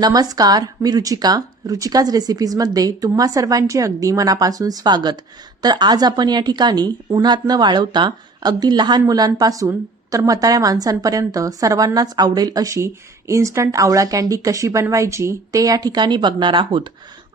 नमस्कार मी रुचिका. रुचिकाज रेसिपीजमध्ये तुम्हा सर्वांचे अगदी मनापासून स्वागत. तर आज आपण या ठिकाणी उन्हात न वाळवता अगदी लहान मुलांपासून तर म्हाताऱ्या माणसांपर्यंत सर्वांनाच आवडेल अशी इन्स्टंट आवळा कॅन्डी कशी बनवायची ते या ठिकाणी बघणार आहोत.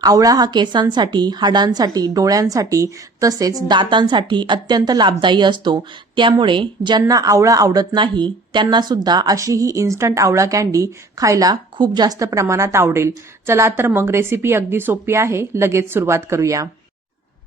आवळा हा केसांसाठी हाडांसाठी डोळ्यांसाठी तसेच दातांसाठी अत्यंत लाभदायी असतो. त्यामुळे ज्यांना आवळा आवडत नाही त्यांना सुद्धा अशी ही इन्स्टंट आवळा कॅन्डी खायला खूप जास्त प्रमाणात आवडेल. चला तर मग रेसिपी अगदी सोपी आहे लगेच सुरुवात करूया.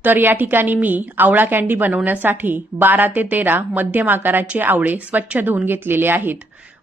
तर या ठिकाणी मी आवळा कॅन्डी बनवण्यासाठी बारा ते तेरा मध्यम आकाराचे आवळे स्वच्छ धुवून घेतलेले आहेत.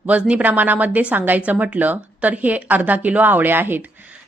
वजनी प्रमाणामध्ये सांगायचं म्हटलं तर हे अर्धा किलो आवळे आहेत.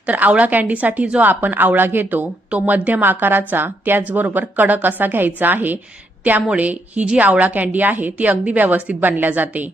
तर आवळा कॅन्डीसाठी जो आपण आवळा घेतो तो मध्यम आकाराचा त्याचबरोबर कडक असा घ्यायचा आहे. त्यामुळे ही जी आवळा कॅन्डी आहे ती अगदी व्यवस्थित बनल्या जाते.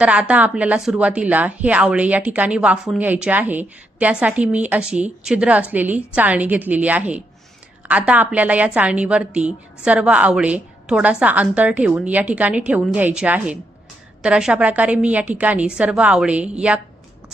तर आता आपल्याला सुरुवातीला हे आवळे या ठिकाणी वाफून घ्यायचे आहे. त्यासाठी मी अशी छिद्र असलेली चाळणी घेतलेली आहे. आता आपल्याला या चाळणीवरती सर्व आवळे थोडासा अंतर ठेवून या ठिकाणी ठेवून घ्यायचे आहेत. तर अशा प्रकारे मी या ठिकाणी सर्व आवळे या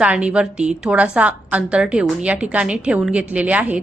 चाळणीवरती थोडासा अंतर ठेवून या ठिकाणी ठेवून घेतलेले आहेत.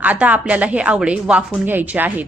आता आपल्याला हे आवळे वाफून घ्यायचे आहेत.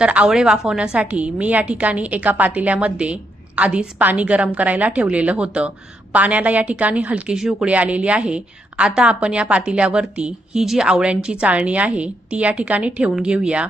तर आवळे वाफवण्यासाठी मी या ठिकाणी एका पातेल्यामध्ये आधीच पाणी गरम करायला ठेवलेलं होतं. पाण्याला या ठिकाणी हलकीशी उकळी आलेली आहे. आता आपण या पातेल्यावरती ही जी आवळ्यांची चाळणी आहे ती या ठिकाणी ठेवून घेऊया.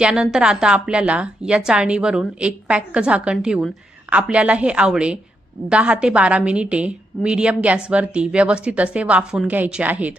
त्यानंतर आता आपल्याला या चाळणीवरून एक पॅक झाकण ठेवून आपल्याला हे आवळे दहा ते बारा मिनिटे मीडियम गॅसवरती व्यवस्थित असे वाफून घ्यायचे आहेत.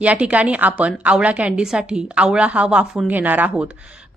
या ठिकाणी आपण आवळा कॅन्डीसाठी आवळा हा वाफून घेणार आहोत.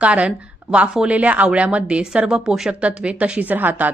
कारण वाफवलेल्या आवळ्यामध्ये सर्व पोषक तत्वे तशीच राहतात.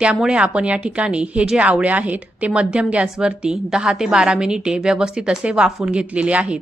त्यामुळे आपण या ठिकाणी हे जे आवळे आहेत ते मध्यम गॅसवरती दहा ते बारा मिनिटे व्यवस्थित असे वाफून घेतलेले आहेत.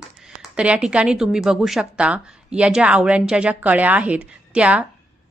तर या ठिकाणी तुम्ही बघू शकता या ज्या आवळ्यांच्या ज्या कळ्या आहेत त्या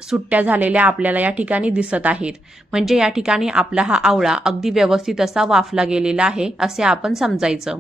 सुट्ट्या झालेल्या आपल्याला या ठिकाणी दिसत आहेत. म्हणजे या ठिकाणी आपला हा आवळा अगदी व्यवस्थित असा वाफला गेलेला आहे असे आपण समजायचं.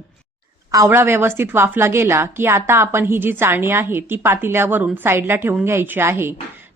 आवळा व्यवस्थित वाफला गेला की आता आपण ही जी चाळणी आहे ती पातिल्यावरून साईडला ठेवून घ्यायची आहे.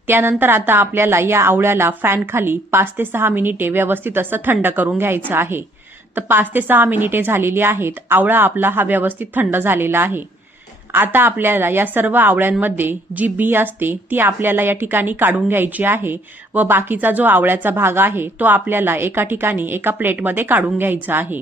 त्यानंतर आता आपल्याला या आवळ्याला फॅन खाली पाच ते सहा मिनिटे व्यवस्थित असं थंड करून घ्यायचं आहे. तर पाच ते सहा मिनिटे झालेली आहेत आवळा आपला हा व्यवस्थित थंड झालेला आहे. आता आपल्याला या सर्व आवळ्यांमध्ये जी बी असते ती आपल्याला या ठिकाणी काढून घ्यायची आहे व बाकीचा जो आवळ्याचा भाग आहे तो आपल्याला एका ठिकाणी एका प्लेटमध्ये काढून घ्यायचा आहे.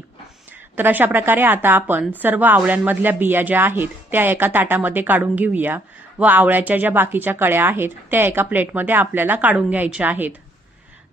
तर अशा प्रकारे आता आपण सर्व आवळ्यांमधल्या बिया ज्या आहेत त्या एका ताटामध्ये काढून घेऊया व आवळ्याच्या ज्या बाकीच्या कळ्या आहेत त्या एका प्लेटमध्ये आपल्याला काढून घ्यायच्या आहेत.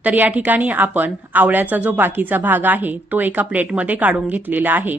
तर या ठिकाणी आपण आवळ्याचा जो बाकीचा भाग आहे तो एका प्लेटमध्ये काढून घेतलेला आहे.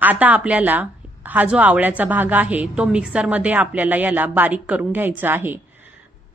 आता आपल्याला हा जो आवळ्याचा भाग आहे तो मिक्सरमध्ये आपल्याला याला बारीक करून घ्यायचा आहे.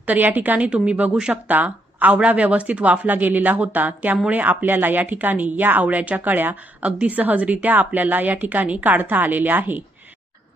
तर या ठिकाणी तुम्ही बघू शकता आवळा व्यवस्थित वाफला गेलेला होता त्यामुळे आपल्याला या ठिकाणी या आवळ्याच्या कळ्या अगदी सहजरित्या आपल्याला या ठिकाणी काढता आलेल्या आहे.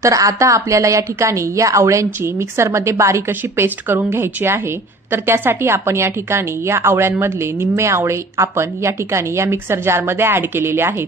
तर आता आपल्याला या ठिकाणी या आवळ्यांची मिक्सरमध्ये बारीक अशी पेस्ट करून घ्यायची आहे. तर त्यासाठी आपण या ठिकाणी या आवळ्यांमधले निम्मे आवळे आपण या ठिकाणी या मिक्सर जारमध्ये ऍड केलेले आहेत.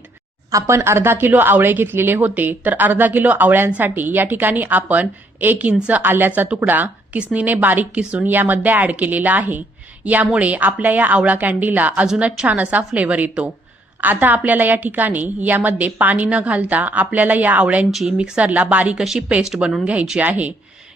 आपण अर्धा किलो आवळे घेतलेले होते तर अर्धा किलो आवळ्यांसाठी या ठिकाणी आपण एक इंच आल्याचा तुकडा किसनीने बारीक किसून यामध्ये ऍड केलेला आहे. यामुळे आपल्या या आवळा कॅन्डीला अजूनच छान असा फ्लेवर येतो. आता आपल्याला या ठिकाणी यामध्ये पाणी न घालता आपल्याला या आवळ्यांची मिक्सरला बारीक अशी पेस्ट बनवून घ्यायची आहे.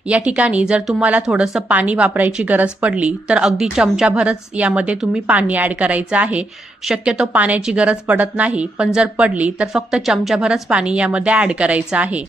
या ठिकाणी जर तुम्हाला थोडंसं पाणी वापरायची गरज पडली तर अगदी चमच्याभरच यामध्ये तुम्ही पाणी ॲड करायचं आहे. शक्यतो पाण्याची गरज पडत नाही पण जर पडली तर फक्त चमच्याभरच पाणी यामध्ये ॲड करायचं आहे.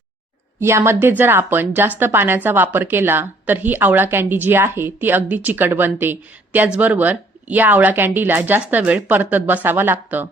यामध्ये जर आपण जास्त पाण्याचा वापर केला तर ही आवळा कॅन्डी जी आहे ती अगदी चिकट बनते. त्याचबरोबर या आवळा कॅन्डीला जास्त वेळ परतत बसावं लागतं.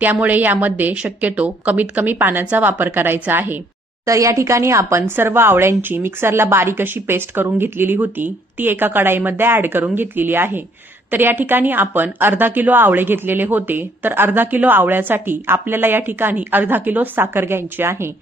त्यामुळे यामध्ये शक्यतो कमीत कमी पाण्याचा वापर करायचा आहे. तर या ठिकाणी आपण सर्व आवळ्यांची मिक्सरला बारीक अशी पेस्ट करून घेतलेली होती. ती एका कढाईमध्ये ऍड करून घेतलेली आहे. तर या ठिकाणी आपण अर्धा किलो आवळे घेतलेले होते. तर अर्धा किलो आवळ्यासाठी आपल्याला या ठिकाणी अर्धा किलो साखर घ्यायची आहे.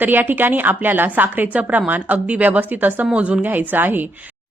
तर या ठिकाणी आपल्याला साखरेचं प्रमाण अगदी व्यवस्थित असं मोजून घ्यायचं आहे.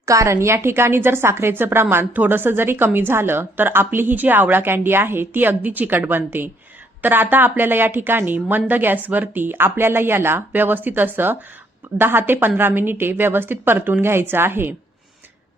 कारण या ठिकाणी जर साखरेचं प्रमाण थोडंसं जरी कमी झालं तर आपली ही जी आवळा कॅन्डी आहे ती अगदी चिकट बनते. तर आता आपल्याला या ठिकाणी मंद गॅसवरती आपल्याला याला व्यवस्थित असं दहा ते पंधरा मिनिटे व्यवस्थित परतून घ्यायचं आहे.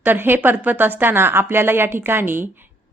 तर हे परतवत असताना आपल्याला या ठिकाणी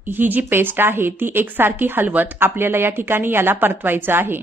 ही जी पेस्ट आहे ती एकसारखी हलवत आपल्याला या ठिकाणी याला परतवायचं आहे.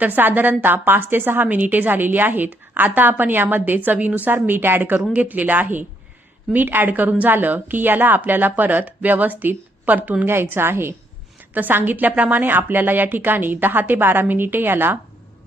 तर साधारणतः पाच ते सहा मिनिटे झालेली आहेत. आता आपण यामध्ये चवीनुसार मीठ ॲड करून घेतलेलं आहे. मीठ ॲड करून झालं की याला आपल्याला परत व्यवस्थित परतून घ्यायचं आहे. तर सांगितल्याप्रमाणे आपल्याला या ठिकाणी दहा ते बारा मिनिटे याला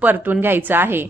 परतून घ्यायचं आहे.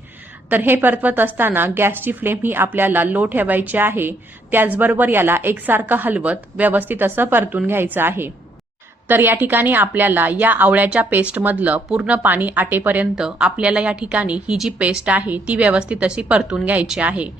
तर हे परतवत असताना गॅसची फ्लेम ही आपल्याला लो ठेवायची आहे. त्याचबरोबर याला एकसारखं हलवत व्यवस्थित असं परतून घ्यायचं आहे. तर या ठिकाणी आपल्याला या आवळ्याच्या पेस्टमधलं पूर्ण पाणी आटेपर्यंत आपल्याला या ठिकाणी ही जी पेस्ट आहे ती व्यवस्थित अशी परतून घ्यायची आहे.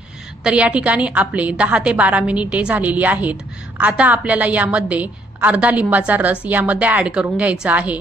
तर या ठिकाणी आपले दहा ते बारा मिनिटे झालेली आहेत. आता आपल्याला यामध्ये अर्धा लिंबाचा रस यामध्ये ऍड करून घ्यायचा आहे.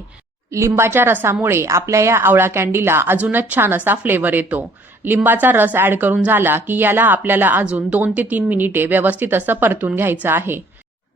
लिंबाच्या रसामुळे आपल्या या आवळा कॅन्डीला अजूनच छान असा फ्लेवर येतो. लिंबाचा रस ऍड करून झाला की याला आपल्याला अजून दोन ते तीन मिनिटे व्यवस्थित असं परतून घ्यायचं आहे.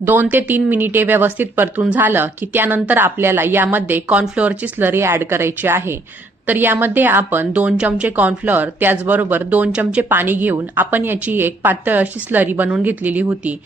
दोन ते तीन मिनिटे व्यवस्थित परतून झालं की त्यानंतर आपल्याला यामध्ये कॉर्नफ्लोअरची स्लरी ऍड करायची आहे. तर यामध्ये आपण दोन चमचे कॉर्नफ्लॉवर त्याचबरोबर दोन चमचे पाणी घेऊन आपण याची एक पातळ अशी स्लरी बनवून घेतलेली होती.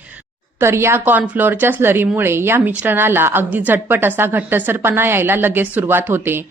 तर या कॉर्नफ्लोअरच्या स्लरीमुळे या मिश्रणाला अगदी झटपट असा घट्टसरपणा यायला लगेच सुरुवात होते.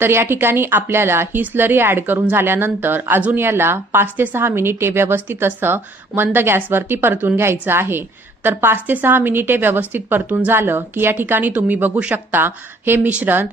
तर या ठिकाणी आपल्याला ही स्लरी ॲड करून झाल्यानंतर अजून याला पाच ते सहा मिनिटे व्यवस्थित असं मंद गॅसवरती परतून घ्यायचं आहे. तर पाच ते सहा मिनिटे व्यवस्थित परतून झालं की या ठिकाणी तुम्ही बघू शकता हे मिश्रण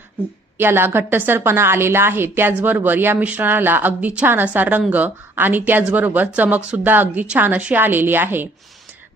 याला घट्टसरपणा आलेला आहे. त्याचबरोबर या मिश्रणाला अगदी छान असा रंग आणि त्याचबरोबर चमक सुद्धा अगदी छान अशी आलेली आहे.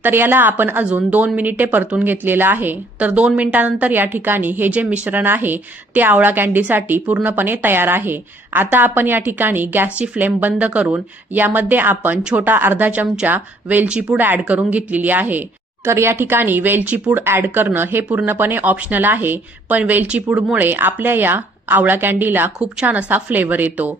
तर याला आपण अजून दोन मिनिटे परतून घेतलेलं आहे. तर दोन मिनिटानंतर या ठिकाणी हे जे मिश्रण आहे ते आवळा कॅन्डीसाठी पूर्णपणे तयार आहे. आता आपण या ठिकाणी गॅसची फ्लेम बंद करून यामध्ये आपण छोटा अर्धा चमचा वेलची पूड ॲड करून घेतलेली आहे. तर या ठिकाणी वेलची पूड ॲड करणं हे पूर्णपणे ऑप्शनल आहे पण वेलची पूडमुळे आपल्या या आवळा कॅन्डीला खूप छान असा फ्लेवर येतो.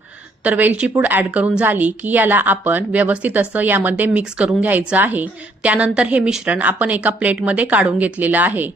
तर वेलची पूड ॲड करून झाली की याला आपण व्यवस्थित असं यामध्ये मिक्स करून घ्यायचं आहे. त्यानंतर हे मिश्रण आपण एका प्लेटमध्ये काढून घेतलेलं आहे.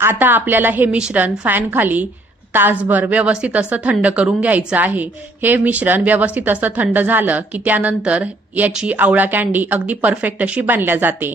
आता आपल्याला हे मिश्रण फॅन खाली तासभर व्यवस्थित असं थंड करून घ्यायचं आहे. हे मिश्रण व्यवस्थित असं थंड झालं की त्यानंतर याची आवळा कॅन्डी अगदी परफेक्ट अशी बनल्या जाते.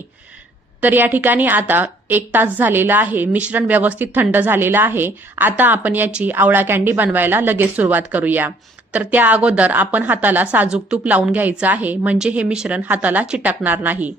तर या ठिकाणी आता एक तास झालेला आहे. मिश्रण व्यवस्थित थंड झालेलं आहे. आता आपण याची आवळा कॅन्डी बनवायला लगेच सुरुवात करूया. तर त्या अगोदर आपण हाताला साजूक तूप लावून घ्यायचं आहे. म्हणजे हे मिश्रण हाताला चिटकणार नाही.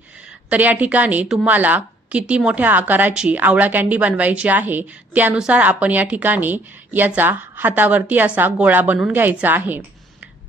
तर या ठिकाणी तुम्हाला किती मोठ्या आकाराची आवळा कॅन्डी बनवायची आहे त्यानुसार आपण या ठिकाणी याचा हातावरती असा गोळा बनवून घ्यायचा आहे.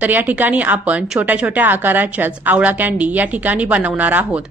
तर या ठिकाणी आपण छोट्या छोट्या आकाराच्याच आवळा कॅन्डी या ठिकाणी बनवणार आहोत.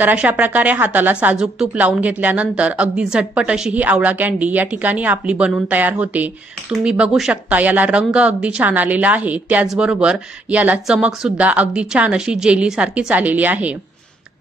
तर अशा प्रकारे हाताला साजूक तूप लावून घेतल्यानंतर अगदी झटपट अशी ही आवळा कॅन्डी या ठिकाणी आपली बनवून तयार होते. तुम्ही बघू शकता याला रंग अगदी छान आलेला आहे. त्याचबरोबर याला चमक सुद्धा अगदी छान अशी जेलीसारखीच आलेली आहे.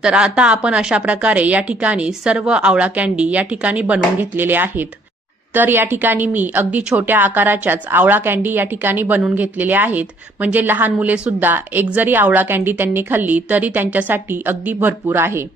तर आता आपण अशा प्रकारे या ठिकाणी सर्व आवळा कॅन्डी या ठिकाणी बनवून घेतलेले आहेत. तर या ठिकाणी मी अगदी छोट्या आकाराच्याच आवळा कॅन्डी या ठिकाणी बनवून घेतलेल्या आहेत. म्हणजे लहान मुले सुद्धा एक जरी आवळा कॅन्डी त्यांनी खाल्ली तरी त्यांच्यासाठी अगदी भरपूर आहे.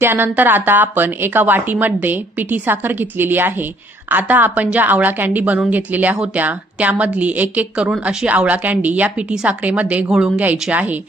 त्यानंतर आता आपण एका वाटीमध्ये पिठी साखर घेतलेली आहे. आता आपण ज्या आवळा कॅन्डी बनवून घेतलेल्या होत्या त्यामधली एक एक करून अशी आवळा कॅन्डी या पिठी साखरेमध्ये घोळून घ्यायची आहे.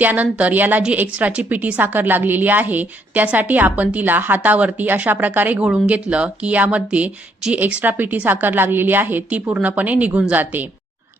त्यानंतर याला जी एक्स्ट्राची पिठी साखर लागलेली आहे त्यासाठी आपण तिला हातावरती अशा प्रकारे घोळून घेतलं की यामध्ये जी एक्स्ट्रा पिठी साखर लागलेली आहे ती पूर्णपणे निघून जाते.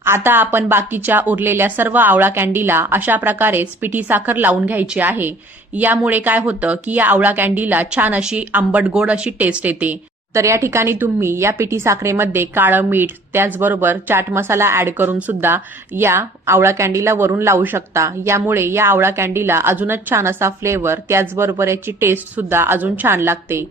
आता आपण बाकीच्या उरलेल्या सर्व आवळा कॅन्डीला अशा प्रकारेच पिठी साखर लावून घ्यायची आहे. यामुळे काय होतं की या आवळा कॅन्डीला छान अशी आंबट गोड अशी टेस्ट येते. तर या ठिकाणी तुम्ही या पिठी साखरेमध्ये काळं मीठ त्याचबरोबर चाट मसाला ऍड करून सुद्धा या आवळा कॅन्डीला वरून लावू शकता. यामुळे या आवळा कॅन्डीला अजूनच छान असा फ्लेवर त्याचबरोबर याची टेस्ट सुद्धा अजून छान लागते.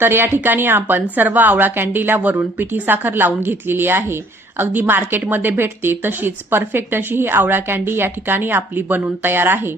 तर या ठिकाणी आपण सर्व आवळा कॅन्डीला वरून पिठी साखर लावून घेतलेली आहे. अगदी मार्केटमध्ये भेटते तशीच परफेक्ट अशी ही आवळा कॅन्डी या ठिकाणी आपली बनून तयार आहे.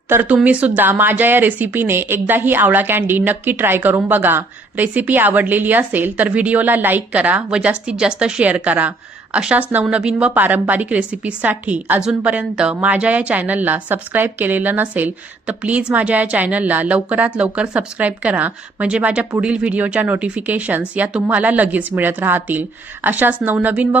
तर तुम्ही सुद्धा माझ्या या रेसिपीने एकदा ही आवळा कॅन्डी नक्की ट्राय करून बघा. रेसिपी आवडलेली असेल तर व्हिडिओला लाईक करा व जास्तीत जास्त शेअर करा. अशाच नवनवीन व पारंपरिक रेसिपीजसाठी अजूनपर्यंत माझ्या या चॅनलला सबस्क्राईब केलेलं नसेल तर प्लीज माझ्या या चॅनलला लवकरात लवकर सबस्क्राईब करा. म्हणजे माझ्या पुढील व्हिडिओच्या नोटिफिकेशन्स या तुम्हाला लगेच मिळत राहतील. अशाच नवनवीन व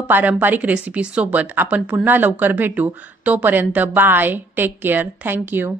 पारंपरिक रेसिपीजसोबत आपण पुन्हा लवकर भेटू. तोपर्यंत बाय टेक केअर थँक्यू